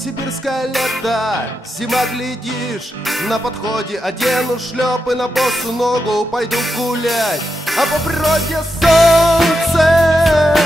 сибирское лето. Зима, глядишь, на подходе. Одену шлепы на босу ногу Пойду гулять, а по природе солнце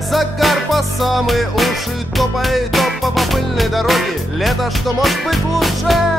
Загар по самые уши. Топай, топа по пыльной дороге. Лето, что может быть лучше?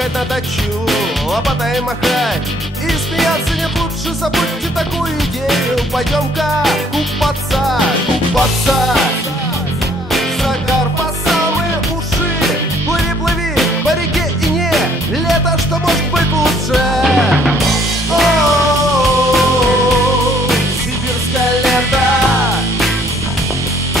Поехать на дачу, лопатой махать И смеяться нет лучше, забудьте такую идею. Пойдем-ка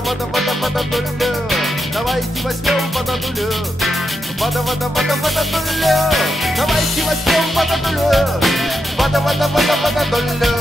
Вода, вода, вода, водотулю Давайте возьмем водотулю Вода, вода, вода, водотулю Давайте возьмем водотулю Вода, вода, вода, водотулю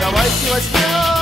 Давайте возьмем